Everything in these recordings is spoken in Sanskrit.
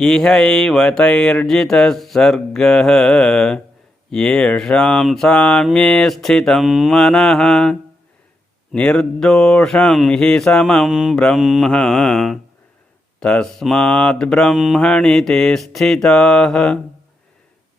इहैव तैर्जितः सर्गः येषां साम्ये स्थितं मनः निर्दोषं हि समं ब्रह्म तस्माद्ब्रह्मणि ते स्थिताः।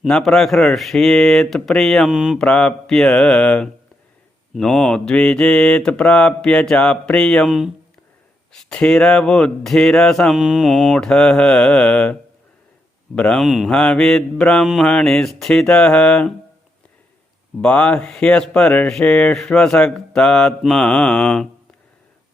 न प्रहृष्येत् प्रियं प्राप्य नो द्विजेत् प्राप्य चाप्रियं स्थिरबुद्धिरसम्मूढः। ब्रह्मविद्ब्रह्मणि स्थितः बाह्यस्पर्शेष्वसक्तात्मा।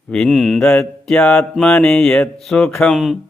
विन्दत्यात्मनि यत्सुखं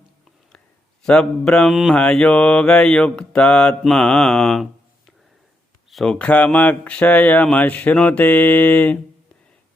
स ब्रह्मयोगयुक्तात्मा सुखमक्षयमश्नुते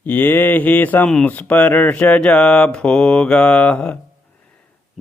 ये हि संस्पर्शजा भोगाः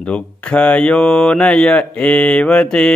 दुःखयोनय एव ते।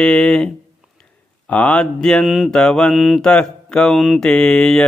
आद्यन्तवन्तः कौन्तेय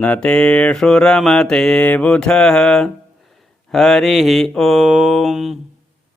न तेषु रमते बुधः। हरिः ओम्